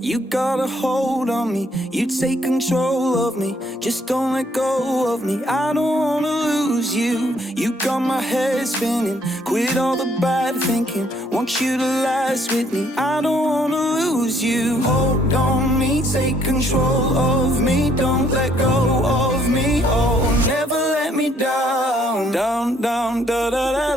You got a hold on me, you take control of me. Just don't let go of me. I don't wanna lose you. You got my head spinning. Quit all the bad thinking. Want you to last with me. I don't wanna lose you. Hold on me, take control of me. Don't let go of me. Oh, never let me down. Down, down, da da da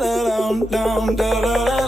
da down, down, da da da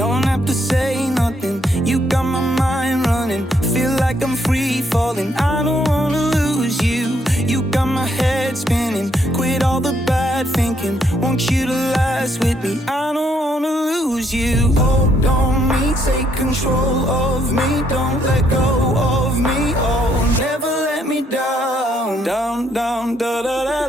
Don't have to say nothing. You got my mind running. Feel like I'm free falling. I don't wanna lose you. You got my head spinning. Quit all the bad thinking. Want you to last with me. I don't wanna lose you. Hold on me, take control of me. Don't let go of me. Oh, never let me down. Down, down, da da da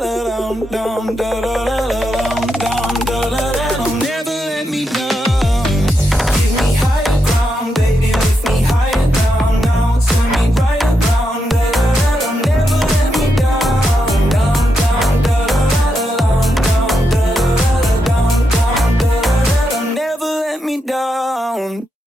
da down, down, da da da da.